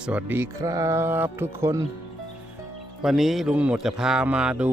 สวัสดีครับทุกคน วันนี้ลุงหนวดจะพามาดู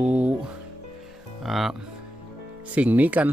สิ่งนี้กัน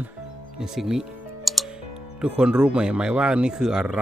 สิ่งนี้ ทุกคนรู้ไหมไหมว่านี่คืออะไร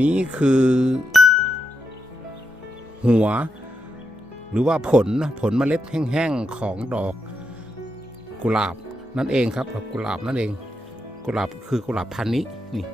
นี่คือ หัว หรือว่าผลผลเมล็ดแห้งๆของดอกกุหลาบนั่นเองครับดอกกุหลาบนั่นเอง กุหลาบคือกุหลาบพันนี้นี่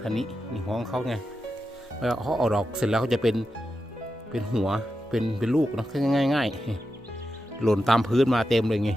พันนี้นี่หัวของเขาไง แล้วเขาเอาดอกเสร็จแล้วเขาจะเป็นเป็นหัวเป็นเป็นลูกนะง่ายง่ายหล่นตามพื้นมาเต็มเลยไง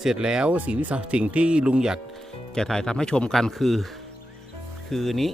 เสร็จแล้วสิ่งที่สิ่งที่ลุงอยากจะถ่ายทำให้ชมกันคือ คือนี้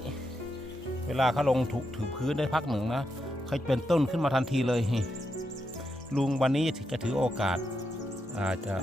เวลาเขาลงถูถือพื้นได้พักหนึ่งนะเขาจะเป็นต้นขึ้นมาทันทีเลยลุงวันนี้จะถือโอกาสอาจจะ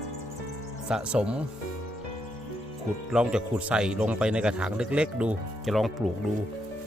สะสมขุดลองจะขุดใส่ลงไปในกระถางเล็ก ๆ ดู จะลองปลูกดู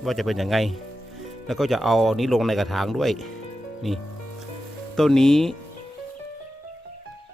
ว่าจะเป็นยังไง แล้วก็จะเอานี้ลงในกระถางด้วยนี่ต้นนี้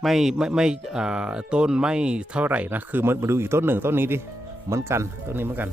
ไม่ไม่ไม่อ่าต้นไม่เท่าไหร่นะคือมามาดูอีกต้นหนึ่งต้นนี้ดิเหมือนกันต้นนี้เหมือนกัน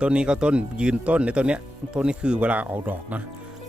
ต้นนี้ก็ต้นยืนต้นในต้นเนี้ยต้นนี้คือเวลาออกดอกนะ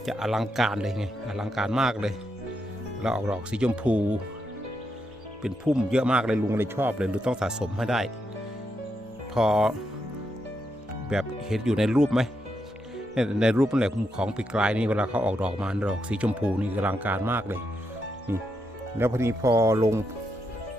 จะอลังการเลยไงอลังการมากเลยเราออกดอกสีชมพู เป็นพุ่มเยอะมากเลยลุงเลยชอบเลยลุงต้องสะสมให้ได้ พอแบบเห็นอยู่ในรูปไหม ในรูปนั่นแหละของปีกลายนี่เวลาเขาออกดอกมาดอกสีชมพูนี่อลังการมากเลยนี่แล้วพอดีพอลง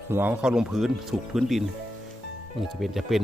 หัวของเขาลงพื้นสูกพื้นดินนี่จะเป็นจะเป็น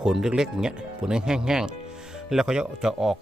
ผลเล็กๆอย่างเงี้ยผลแห้งๆแล้วเขาจะจะออก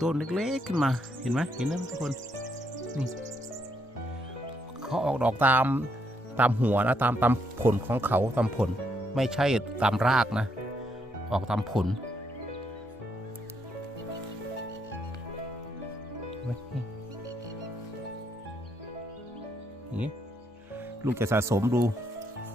ต้นเล็กๆขึ้นมาเห็นไหมเห็นไหมทุกคนนี่เขาออกดอกตามตามหัวนะตามตามผลของเขาตามผล ไม่ใช่ตามรากนะ ออกตามผล อย่างนี้ลูกจะสะสมดู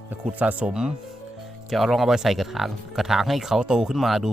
จะขุดสะสม จะเอาลองเอาไปใส่กระถางกระถางให้เขาโตขึ้นมาดู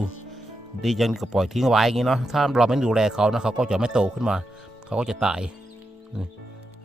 ดียังก็ปล่อยทิ้งไว้อย่างนี้เนาะถ้าเราไม่ดูแลเขานะเขาก็จะไม่โตขึ้นมา เขาก็จะตาย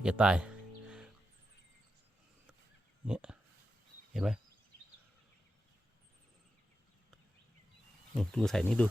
จะตายเนี่ยเห็นไหมดูใส่นี้ดู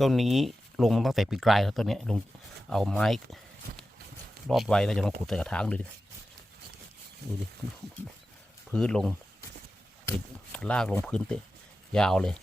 ต้นนี้ลงตั้งแต่ปีกลายแล้วต้นนี้ลงเอาไม้รอบไว้แล้วจะลองขุดใส่กระถางดูดิดูดิพื้นลงติดลากลงพื้นเตะยาวเลย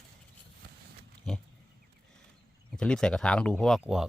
เนี่ยจะรีบใส่กระถางดูเพราะว่ากว่า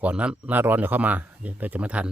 ก่อนนั้นหน้าร้อนเดี๋ยวเข้ามาเดี๋ยวเราจะไม่ทัน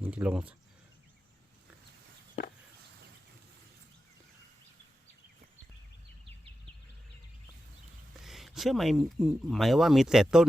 มันจะลง เชื่อไหมหมายว่ามีแต่ต้น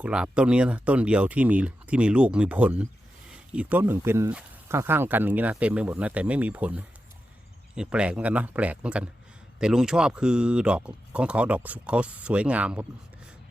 กุหลาบต้นนี้นะต้นเดียวที่มีที่มีลูกมีผล อีกต้นหนึ่งเป็นข้างๆกันอย่างนี้นะเต็มไปหมดนะแต่ไม่มีผลแปลกเหมือนกันเนาะแปลกเหมือนกัน แต่ลุงชอบคือดอกของเขาดอกเขาสวยงามครับ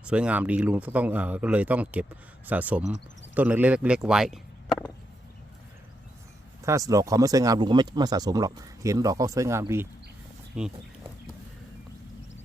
สวยงามดีลุงก็ต้องเออก็เลยต้องเก็บสะสมต้นเล็กๆไว้ ถ้าดอกเขาไม่สวยงามลุงก็ไม่ไม่สะสมหรอก เห็นดอกเขาสวยงามดีนี่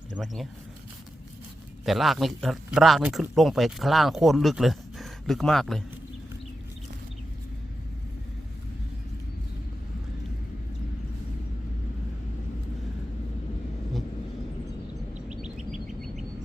เห็นไหมอย่างเงี้ย แต่รากนี่รากนี่ขึ้นลงไปข้างล่างโค่นลึกเลย ลึกมากเลย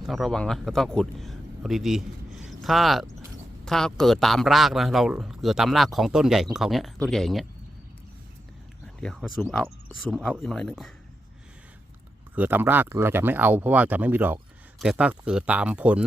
ต้องระวังนะเราต้องขุดเอาดีๆ ถ้าถ้าเกิดตามรากนะ เราเกิดตามรากของต้นใหญ่ของเขาเนี้ยต้นใหญ่อย่างเงี้ยเดี๋ยวเขาซูมเอาซูมเอาอีกหน่อยหนึงเกิดตามรากเราจะไม่เอาเพราะว่าจะไม่มีดอก แต่ถ้าเกิดตามผล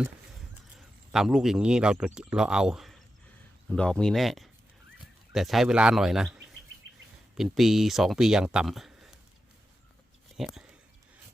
ตามลูกอย่างนี้เราจะเราเอาดอกมีแน่ แต่ใช้เวลาหน่อยนะ เป็นปีสองปีอย่างต่ำเนี่ย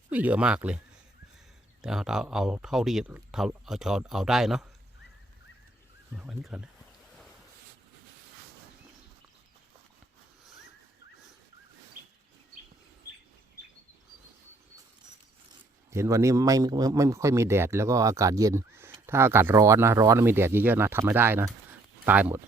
ไม่เยอะมากเลย แต่เราเอาเท่าที่เอาเอาได้เนาะอาไว้นี่ก่อนนะ ห็นวันนี้ไม่ไม่ค่อยมีแดดแล้วก็อากาศเย็น ถ้าอากาศร้อนนะร้อนมีแดดเยอะๆนะทำไม่ได้นะ ตายหมด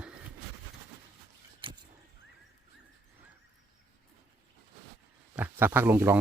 สักพักลงจะลอง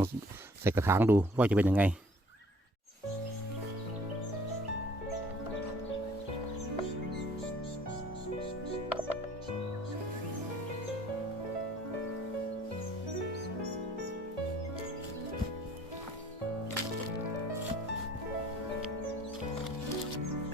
ใส่กระถางดูว่าจะเป็นยังไง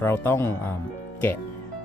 เราต้องอแกะ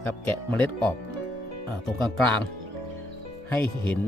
ครับแกะเมล็ดออกอตรงกลางๆ ให้เห็น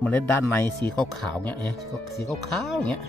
เมล็ดด้านในสีขาวๆเงี้ยเอ๊ะสีขาวๆเงี้ย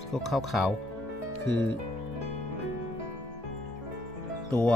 สีขาวๆคือ ตัว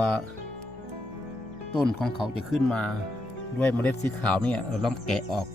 ต้นของเขาจะขึ้นมาด้วยเมล็ดสีขาวเนี่ยเราต้องแกะออก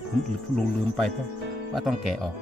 ลุงลืมไปเพราะว่าต้องแกะออก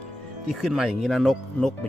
ที่ขึ้นมาอย่างนี้นะนกนกไป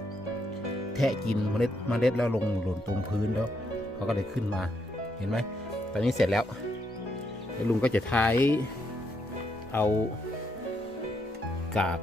แทะกินเมล็ดเมล็ดแล้วลงหล่นตรงพื้นแล้ว เขาก็เลยขึ้นมาเห็นไหมตอนนี้เสร็จแล้วเดี๋ยวลุงก็จะท้ายเอากาก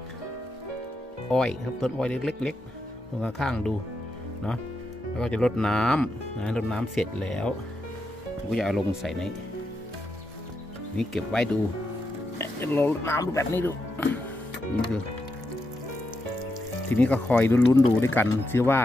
อ้อยครับต้นอ้อยเล็กๆตรงข้างๆดูเนาะแล้วก็จะรดน้ำนะรดน้ำเสร็จแล้วผมก็จะเอาลงใส่ในนี่เก็บไว้ดูจะลงรดน้ำดูแบบนี้ดูนี่คือทีนี้ก็คอยลุ้นๆดูด้วยกันซิว่า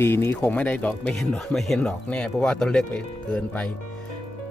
ปีนี้คงไม่ได้ดอกไม่เห็นดอกไม่เห็นดอกแน่ เพราะว่าต้นเล็กไปเกินไป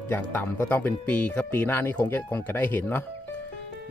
อย่างต่ำก็ต้องเป็นปีครับปีหน้านี้คงจะคงจะได้เห็นเนาะ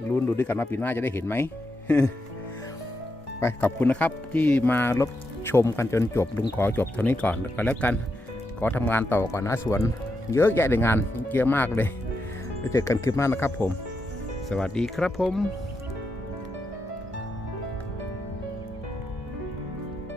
ลุ้นดูด้วยกันว่าปีหน้าจะได้เห็นไหมไปขอบคุณนะครับ ที่มารับชมกันจนจบลุงขอจบเท่านี้ก่อนก็แล้วกันขอทำงานต่อก่อนนะสวน เยอะแยะเลยงานเยอะมากเลยแล้วเจอกันคลิปหน้านะครับผม สวัสดีครับผม